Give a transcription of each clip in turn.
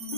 Hello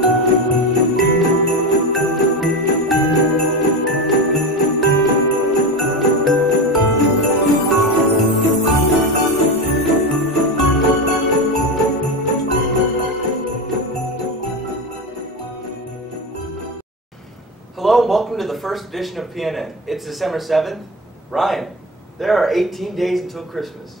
and welcome to the first edition of PNN. It's December 7th. Ryan, there are 18 days until Christmas.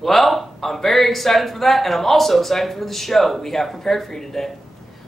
Well, I'm very excited for that, and I'm also excited for the show we have prepared for you today.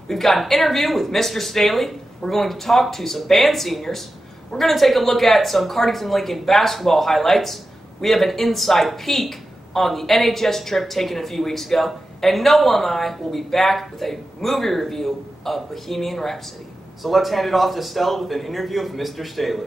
We've got an interview with Mr. Staley. We're going to talk to some band seniors. We're going to take a look at some Cardington Lincoln basketball highlights. We have an inside peek on the NHS trip taken a few weeks ago. And Noah and I will be back with a movie review of Bohemian Rhapsody. So let's hand it off to Stella with an interview of Mr. Staley.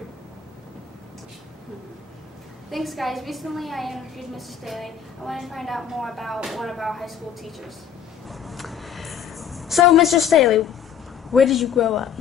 Thanks, guys. Recently, I interviewed Mr. Staley. I wanted to find out more about one of our high school teachers. So, Mr. Staley, where did you grow up?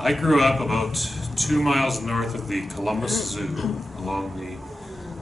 I grew up about two miles north of the Columbus Zoo along the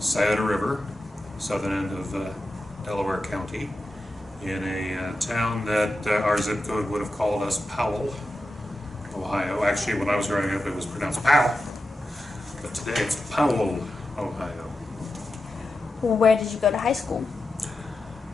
Scioto River, southern end of uh, Delaware County, in a uh, town that uh, our zip code would have called us Powell, Ohio. Actually, when I was growing up, it was pronounced Powell, but today it's Powell, Ohio. Where did you go to high school?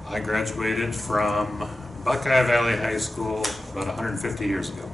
I graduated from Buckeye Valley High School about 150 years ago.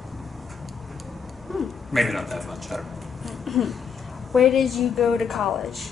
Maybe not that much, I don't know. Where did you go to college?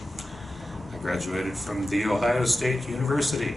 I graduated from The Ohio State University.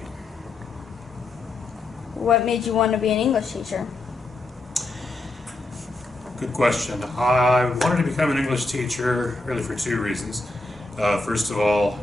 What made you want to be an English teacher? Good question. I wanted to become an English teacher really for two reasons. Uh, first of all,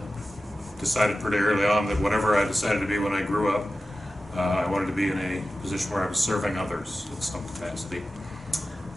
decided pretty early on that whatever I decided to be when I grew up, uh, I wanted to be in a position where I was serving others in some capacity.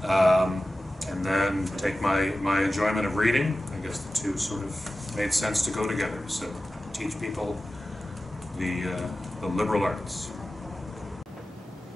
Um, and then take my, my enjoyment of reading. I guess the two sort of made sense to go together. So teach people the, uh, the liberal arts.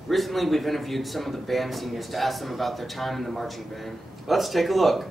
Recently, we've interviewed some of the band seniors to ask them about their time in the marching band. Let's take a look.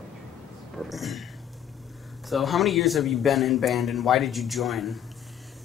So, how many years have you been in band and why did you join?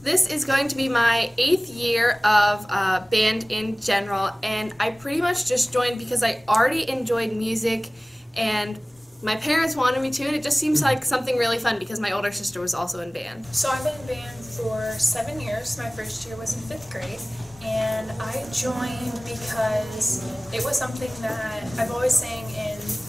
This is going to be my eighth year of uh, band in general, and I pretty much just joined because I already enjoyed music, and my parents wanted me to, and it just seems like something really fun because my older sister was also in band. So I've been in band for seven years. My first year was in fifth grade, and I joined because it was something that I've always sang in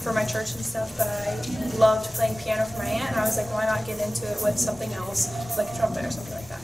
for my church and stuff. But I loved playing piano for my aunt, and I was like, why not get into it with something else, like a trumpet or something like that.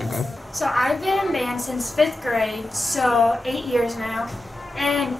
Okay. So I've been in band since fifth grade, so eight years now, and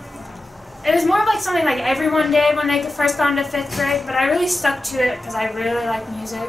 it was more of like something like everyone did when they first got into fifth grade. But I really stuck to it because I really like music.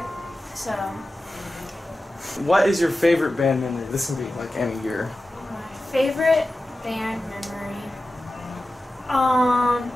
So What is your favorite band memory? This can be like any year. my favorite band memory. Um.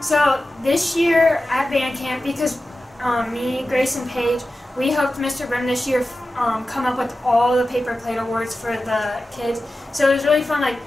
So this year at band camp, because um, me, Grace, and Paige, we helped Mr. Brim this year um, come up with all the paper plate awards for the kids. So it was really fun, like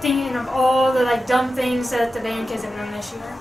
thinking of all the like dumb things that the band kids have done this year.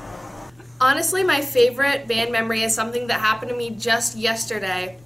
Honestly, my favorite band memory is something that happened to me just yesterday.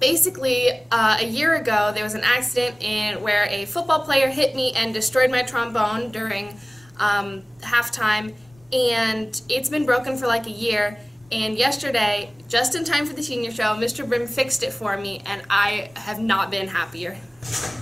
Basically, uh, a year ago, there was an accident in where a football player hit me and destroyed my trombone during um, halftime, and it's been broken for like a year. And yesterday, just in time for the senior show, Mr. Brim fixed it for me, and I have not been happier.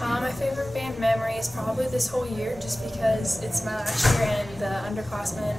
Uh, my favorite band memory is probably this whole year, just because it's my last year and the underclassmen,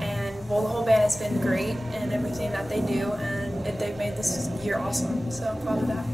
and well, the whole band has been great and everything that they do, and it, they've made this year awesome. So probably that.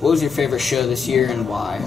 What was your favorite show this year and why?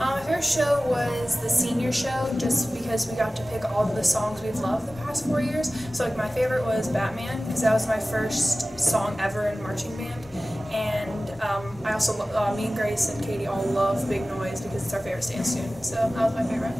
Uh, my favorite show was the senior show, just because we got to pick all the songs we've loved the past four years. So like my favorite was Batman because that was my first song ever in marching band, and um, I also uh, me and Grace and Katie all love Big Noise because it's our favorite dance tune. So that was my favorite.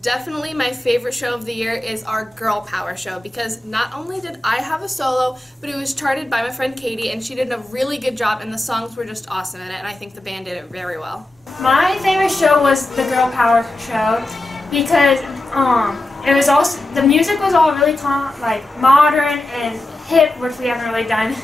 Definitely my favorite show of the year is our Girl Power show because not only did I have a solo, but it was charted by my friend Katie and she did a really good job and the songs were just awesome in it and I think the band did it very well. My favorite show was the Girl Power show because um, it was also the music was all really con- like modern and hip, which we haven't really done.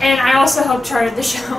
and I also helped charted the show.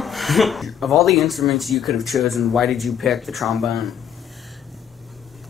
Of all the instruments you could have chosen, why did you pick the trombone?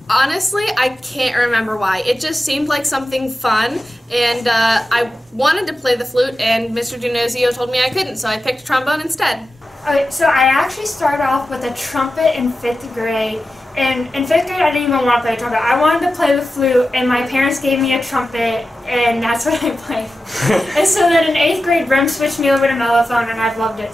Honestly, I can't remember why. It just seemed like something fun, and uh, I wanted to play the flute, and Mr. Dunozio told me I couldn't, so I picked trombone instead. Okay, so I actually started off with a trumpet in fifth grade. And in fifth grade, I didn't even want to play a trumpet. I wanted to play the flute, and my parents gave me a trumpet, and that's what I played. and so then in eighth grade, Rem switched me over to mellophone, and I've loved it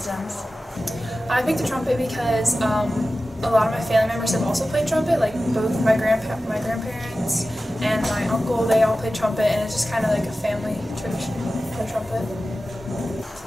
since. I picked the trumpet because um, a lot of my family members have also played trumpet. Like both my grandpa, my grandparents, and my uncle, they all play trumpet, and it's just kind of like a family tradition to play trumpet.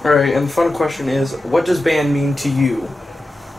All right, and the fun question is, what does band mean to you?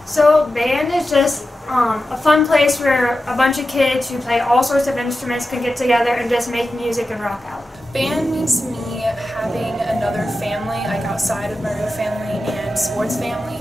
So band is just um, a fun place where a bunch of kids who play all sorts of instruments can get together and just make music and rock out. Band means to me having another family, like outside of my real family and sports family,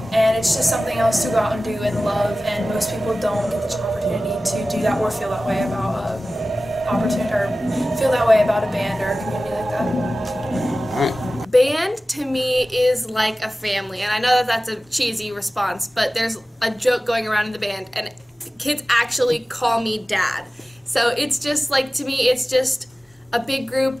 and it's just something else to go out and do and love. And most people don't get the opportunity to do that or feel that way about uh, a opportunity or feel that way about a band or a community like that. Band to me is like a family, and I know that that's a cheesy response, but there's a joke going around in the band, and kids actually call me dad. So it's just like to me, it's just a big group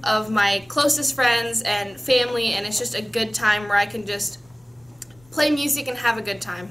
of my closest friends and family, and it's just a good time where I can just play music and have a good time.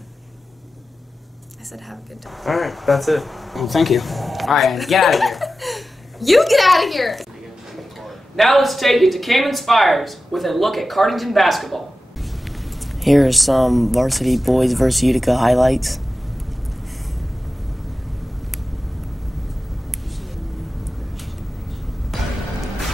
I said have a good time. All right, that's it. Well, thank you. All right, get out of here. You get out of here! Now let's take it to Cayman Spires with a look at Cardington basketball. Here are some varsity boys versus Utica highlights.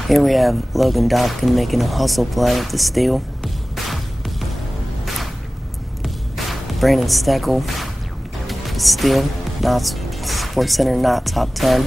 Here we have Logan Dobkin making a hustle play at the steal. Brandon Steckel, steal, not Sports Center, not top 10,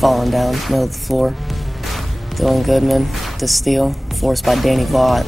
falling down, middle of the floor. Dylan Goodman, the steal, forced by Danny Vaught.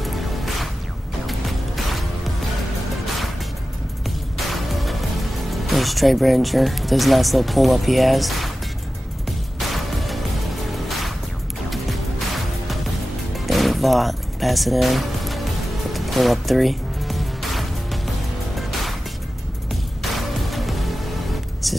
There's Trey Bridger, this nice little pull up he has. Danny Vaught, pass it in, with the pull up three.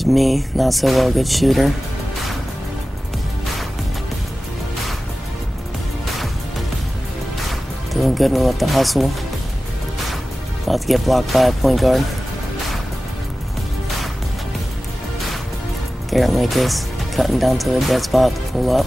Is me, not so well good shooter. Doing good with the hustle. About to get blocked by a point guard. Garrett Lakis cutting down to the dead spot to pull up.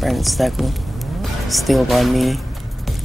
Brandon Steckel. Steal by me.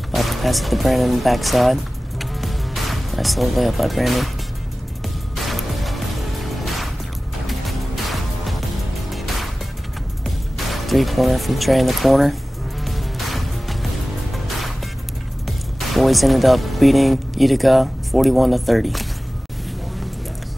About to pass it to Brandon on the backside. Nice little layup by Brandon. Three pointer from Trey in the corner. Boys ended up beating Utica 41 to 30.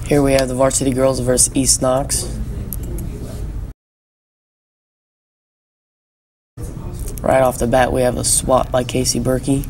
Here we have the varsity girls versus East Knox. Right off the bat, we have a swat by Casey Berkey.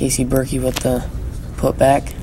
Casey Berkey with the putback.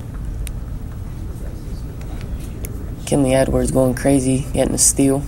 Kinley Edwards going crazy, getting a steal.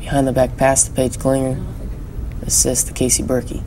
Behind the back pass to Paige Klinger. Assist to Casey Berkey.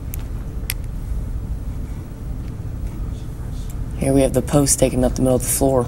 Here we have the post taking up the middle of the floor.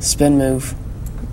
Spin move.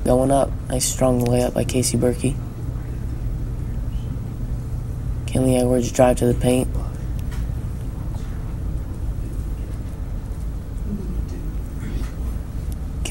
Going up. Nice strong layup by Casey Berkey. Kinley Edwards drive to the paint.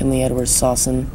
Kinley Edwards saucing.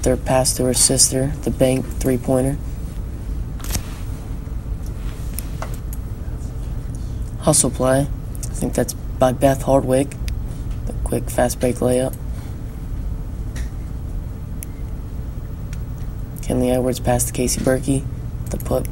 Third pass to her sister, the bank three pointer. Hustle play. I think that's by Beth Hardwick. The quick fast break layup. Kinley Edwards pass to Casey Berkey. The put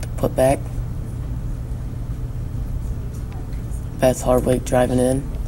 the put back. Beth Hardwick driving in.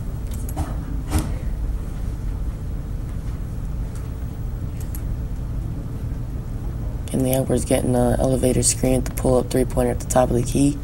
Kinley Edwards getting an elevator screen to pull up three pointer at the top of the key.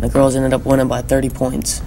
The girls ended up winning by 30 points.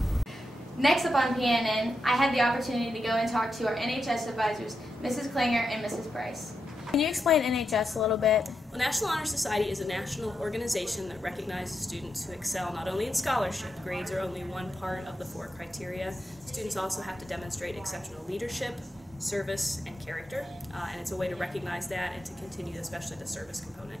Next up on PNN, I had the opportunity to go and talk to our NHS advisors, Mrs. Klinger and Mrs. Bryce. Can you explain NHS a little bit? Well, National Honor Society is a national organization that recognizes students who excel not only in scholarship, grades are only one part of the four criteria. Students also have to demonstrate exceptional leadership, service, and character, uh, and it's a way to recognize that and to continue, especially the service component.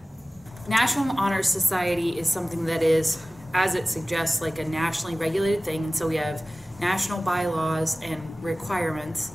National Honor Society is something that is, as it suggests, like a nationally regulated thing, and so we have national bylaws and requirements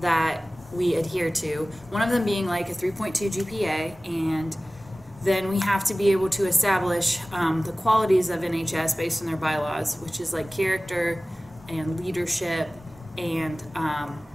that we adhere to. One of them being like a 3.2 GPA, and then we have to be able to establish um, the qualities of NHS based on their bylaws, which is like character and leadership and um,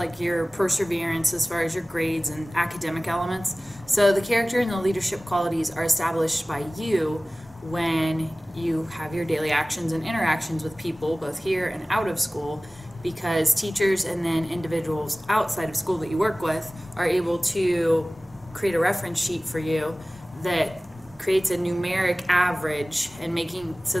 like your perseverance as far as your grades and academic elements. So the character and the leadership qualities are established by you when you have your daily actions and interactions with people, both here and out of school, because teachers and then individuals outside of school that you work with are able to create a reference sheet for you that creates a numeric average and making so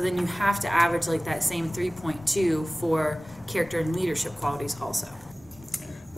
then you have to average like that same 3.2 for character and leadership qualities also.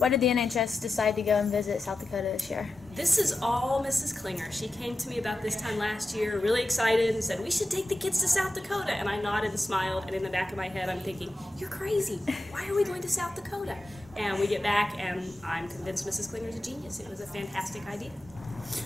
Why did the NHS decide to go and visit South Dakota this year? This is all Mrs. Klinger. She came to me about this time last year, really excited, and said, We should take the kids to South Dakota. And I nodded and smiled, and in the back of my head, I'm thinking, You're crazy. Why are we going to South Dakota? And we get back, and I'm convinced Mrs. Klinger's a genius. It was a fantastic idea.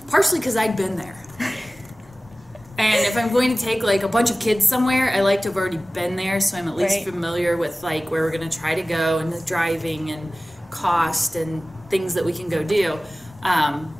Partially because I'd been there. And if I'm going to take like a bunch of kids somewhere, I like to have already been there, so I'm at least Right. familiar with like where we're going to try to go and the driving and cost and things that we can go do. Um,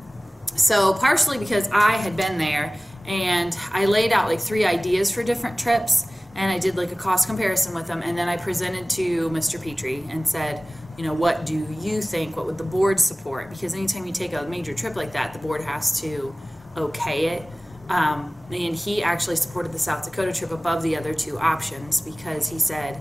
so partially because I had been there, and I laid out like three ideas for different trips, and I did like a cost comparison with them, and then I presented to Mr. Petrie and said, you know, what do you think? What would the board support? Because anytime you take a major trip like that, the board has to okay it. Um, and he actually supported the South Dakota trip above the other two options because he said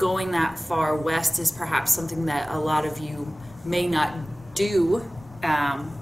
going that far west is perhaps something that a lot of you may not do um,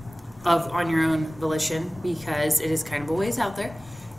of on your own volition because it is kind of a ways out there.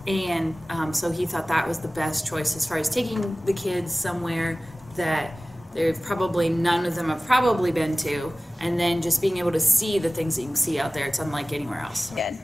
And um, so he thought that was the best choice as far as taking the kids somewhere that they've probably none of them have probably been to, and then just being able to see the things that you can see out there. It's unlike anywhere else. Good.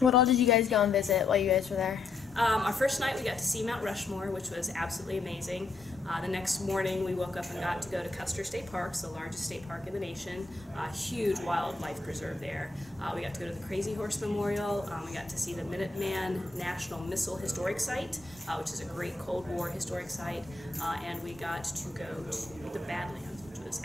What all did you guys go and visit while you guys were there? Um, our first night, we got to see Mount Rushmore, which was absolutely amazing. Uh, the next morning, we woke up and got to go to Custer State Park, the largest state park in the nation. Uh, huge wildlife preserve there. Uh, we got to go to the Crazy Horse Memorial. Um, we got to see the Minuteman National Missile Historic Site, uh, which is a great Cold War historic site. Uh, and we got to go to the Badlands, which was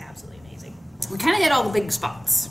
absolutely amazing. we kind of hit all the big spots.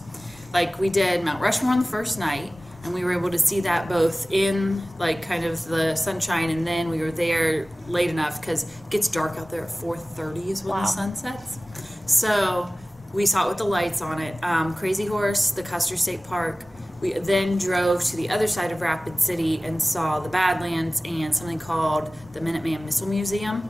Like we did Mount Rushmore on the first night, and we were able to see that both in like kind of the sunshine, and then we were there late enough because it gets dark out there at 4:30 is when Wow. the sun sets. So we saw it with the lights on it. Um, Crazy Horse, the Custer State Park. We then drove to the other side of Rapid City and saw the Badlands and something called the Minuteman Missile Museum,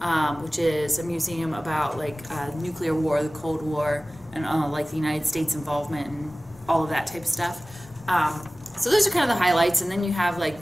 um, which is a museum about like uh, nuclear war, the Cold War, and uh, like the United States involvement and all of that type of stuff. Um, so those are kind of the highlights, and then you have like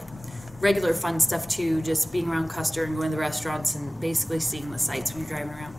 regular fun stuff too, just being around Custer and going to the restaurants and basically seeing the sights when you're driving around.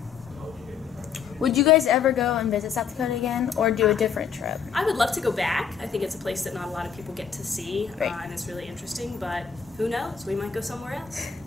Would you guys ever go and visit South Dakota again or do a different trip? I would love to go back. I think it's a place that not a lot of people get to see, Right. uh, and it's really interesting. But who knows? We might go somewhere else.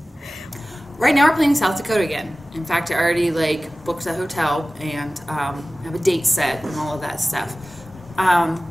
Right now we're planning South Dakota again. In fact, I already like booked a hotel and um, have a date set and all of that stuff. Um,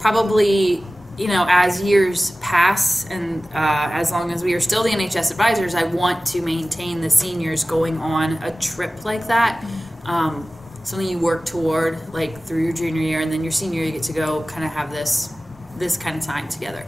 probably, you know, as years pass and uh, as long as we are still the NHS advisors, I want to maintain the seniors going on a trip like that. Um, something you work toward like through your junior year and then your senior year you get to go kind of have this this kind of time together.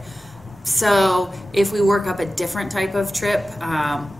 So if we work up a different type of trip, um,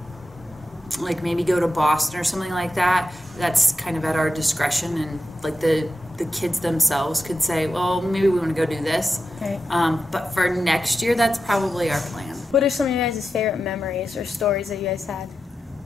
like maybe go to Boston or something like that, that's kind of at our discretion and like the the kids themselves could say, well, maybe we want to go do this. Right. Um, but for next year, that's probably our plan. What are some of you guys' favorite memories or stories that you guys had?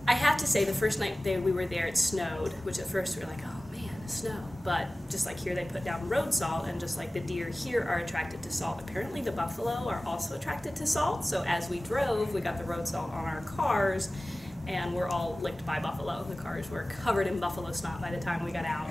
I have to say, the first night they, we were there, it snowed, which at first we were like, oh man, snow. But just like here, they put down road salt, and just like the deer here are attracted to salt, apparently the buffalo are also attracted to salt. So as we drove, we got the road salt on our cars, and we're all licked by buffalo. The cars were covered in buffalo snot by the time we got out.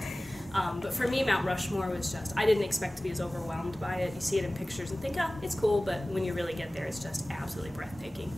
Um, but for me, Mount Rushmore was just, I didn't expect to be as overwhelmed by it. You see it in pictures and think, oh, it's cool, but when you really get there, it's just absolutely breathtaking.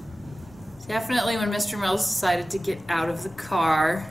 Definitely when Mr. Mills decided to get out of the car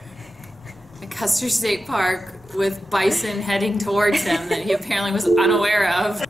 at Custer State Park with bison heading towards him that he apparently was unaware of.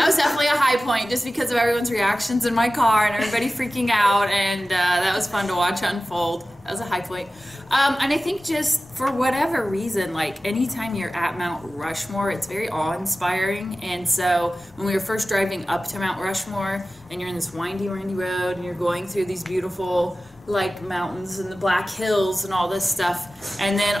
That was definitely a high point just because of everyone's reactions in my car and everybody freaking out, and uh, that was fun to watch unfold. That was a high point. Um, and I think just for whatever reason, like anytime you're at Mount Rushmore, it's very awe inspiring. And so when we were first driving up to Mount Rushmore and you're in this windy, windy road and you're going through these beautiful like mountains and the black hills and all this stuff, and then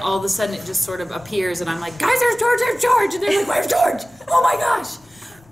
all of a sudden it just sort of appears, and I'm like, guys, there's George, there's George, and they're like, where's George? Oh my gosh!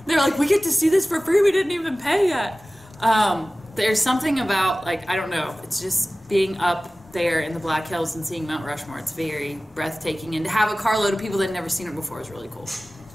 They're like, we get to see this for free. We didn't even pay yet. Um, there's something about like I don't know. It's just being up there in the Black Hills and seeing Mount Rushmore. It's very breathtaking, and to have a carload of people that had never seen it before is really cool.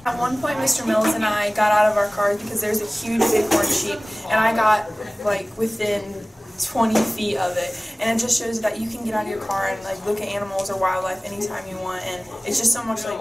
At one point, Mr. Mills and I got out of our car because there's a huge bighorn sheep, and I got like within 20 feet of it. And it just shows that you can get out of your car and like look at animals or wildlife anytime you want, and it's just so much like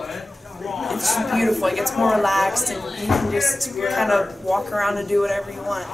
it's just beautiful. It gets more relaxed, and you can just kind of walk around and do whatever you want.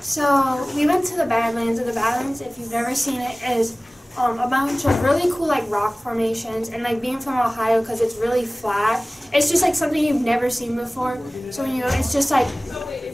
So we went to the Badlands, and the Badlands, if you've never seen it, is um, a bunch of really cool like rock formations. And like being from Ohio, because it's really flat, it's just like something you've never seen before. So when you go, it's just like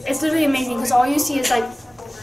it's literally amazing because all you see is like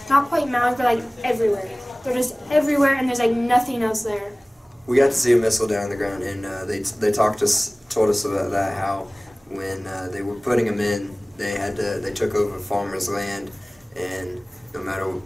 not quite mountains, but like everywhere. They're just everywhere, and there's like nothing else there. We got to see a missile down on the ground, and uh, they they talked us, told us about that how when uh, they were putting them in, they had to they took over farmers' land, and no matter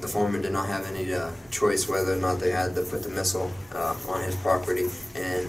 the farmer did not have any uh, choice whether or not they had to put the missile uh, on his property, and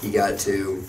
he got to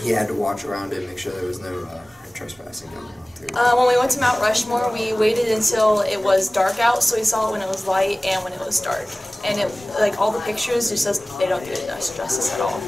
he had to watch around it, make sure there was no uh, trespassing going on through. Uh, when we went to Mount Rushmore, we waited until it was dark out, so we saw it when it was light and when it was dark. And it, like all the pictures, just says they don't do it justice at all.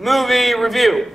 Movie review.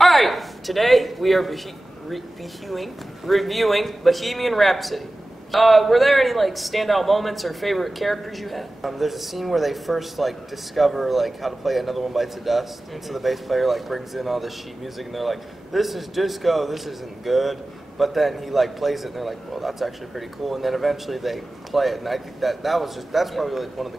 All right, today we are behe- re- reviewing, reviewing Bohemian Rhapsody. Uh, were there any like standout moments or favorite characters you had? Um, there's a scene where they first like discover like how to play another one bites the dust, and so the bass player like brings in all the sheet music, and they're like, "This is disco. This isn't good." But then he like plays it, and they're like, "Well, that's actually pretty cool." And then eventually they play it, and I think that that was just that's probably like one of the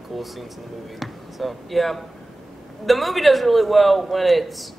coolest scenes in the movie. So Yeah, the movie does really well when it's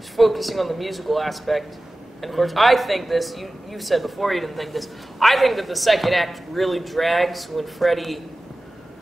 focusing on the musical aspect. And of course, I think this. You you said before you didn't think this. I think that the second act really drags when Freddie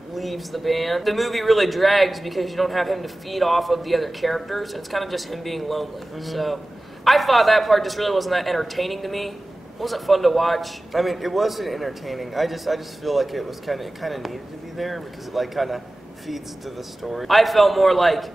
leaves the band. The movie really drags because you don't have him to feed off of the other characters, and it's kind of just him being lonely. Mm-hmm. So, I thought that part just really wasn't that entertaining to me. It wasn't fun to watch. I mean, it wasn't entertaining. I just I just feel like it was kind of it kind of needed to be there because it like kind of feeds to the story. I felt more like,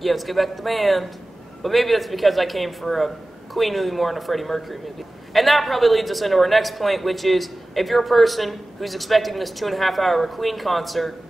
yeah, let's get back to the band. But maybe that's because I came for a Queen movie more than a Freddie Mercury movie. And that probably leads us into our next point, which is if you're a person who's expecting this two and a half hour Queen concert,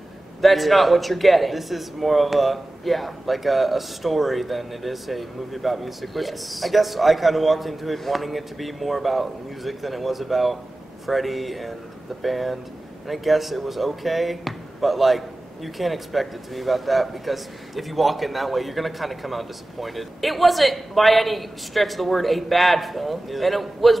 that's Yeah. not what you're getting. This is more of a yeah, like a, a story than it is a movie about music. Which Yes. I guess I kind of walked into it wanting it to be more about music than it was about Freddie and the band. And I guess it was okay, but like you can't expect it to be about that because if you walk in that way, you're gonna kind of come out disappointed. It wasn't by any stretch of the word a bad film, Yeah. and it was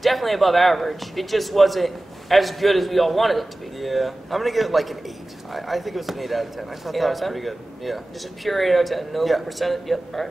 definitely above average. It just wasn't as good as we all wanted it to be. Yeah, I'm gonna give it like an eight. I, I think it was an eight out of ten. I thought that was 10? pretty good. Yeah. Just a pure 8 out of 10. No Yeah. percent. Yep, alright.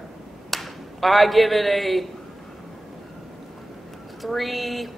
I give it a 3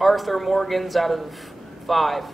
Arthur Morgans out of 5.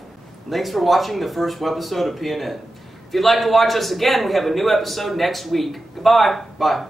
Thanks for watching the first episode of PNN. If you'd like to watch us again, we have a new episode next week. Goodbye. Bye.